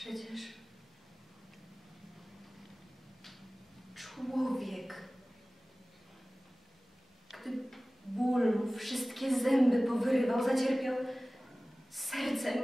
Przecież człowiek, gdy ból wszystkie zęby powyrywał, zacierpiał sercem,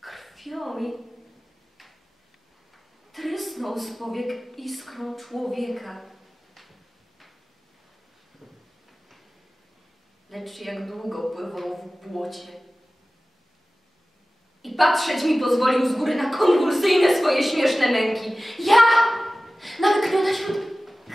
krwią i trysnął z powiek iskrą człowieka. Lecz jak długo pływał w błocie. Patrzeć mi pozwolił z góry na konwulsyjne swoje śmieszne męki. Ja! Namkniona wśród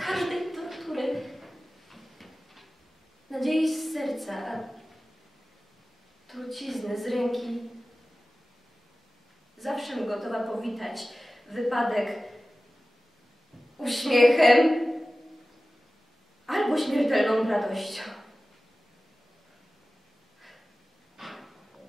każdej tortury. Nadziei z serca, a trucizny z ręki. Zawsze gotowa powitać wypadek uśmiechem albo śmiertelną radością.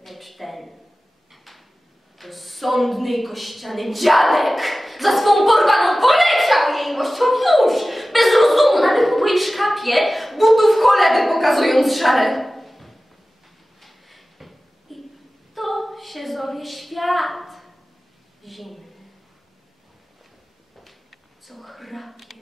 Lecz ten to sądny i kościany dziadek! Za swą porwaną poleciał jej mością już, bez rozumu na wychudłej szkapie, butów cholewy pokazując szare. I to się zowie świat zimny, co chrapie,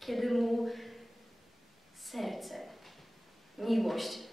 kiedy mu serce, miłość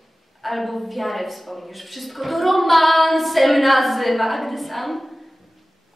albo wiarę wspomniesz. Wszystko to romansem nazywa, a gdy sam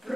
w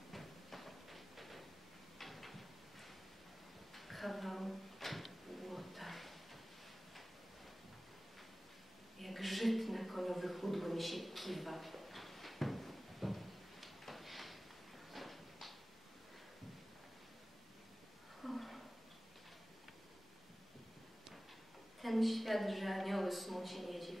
Ten świat, że anioły smuci nie dziw.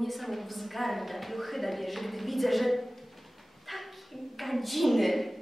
Mnie samą wzgarda i ochyda bierze, gdy widzę, że takie gadziny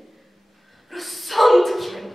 rozsądkiem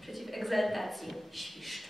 przeciw egzaltacji świszczą.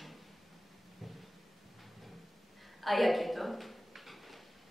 A jakie to?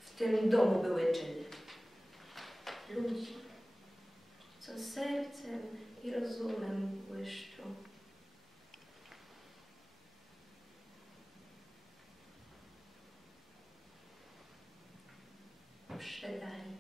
W tym domu były czyny. Ludzi, co sercem i rozumem błyszczą. Przedali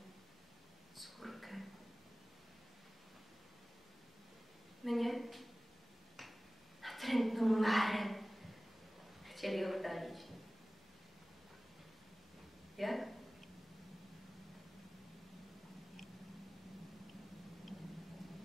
córkę. Mnie natrętną marę chcieli oddalić. Jak?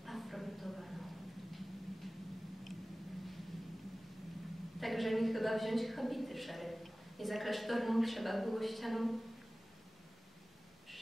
Afrodytowaną. Także mi chyba wziąć habity szare i za klasztorną trzeba było ścianą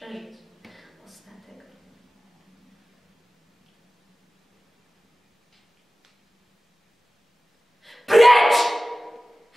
przeżyć ostatek. Precz!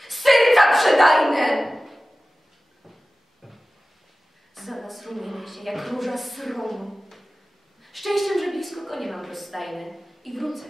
Serca przedajne! Za was rumienię się jak róża sromu. Szczęściem, że blisko konie mam rozstajne i wrócę.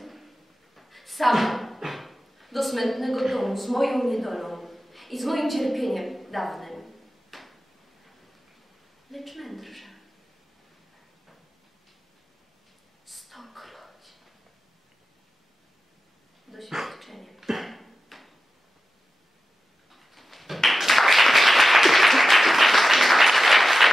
Sama do smętnego domu z moją niedolą i z moim cierpieniem dawnym.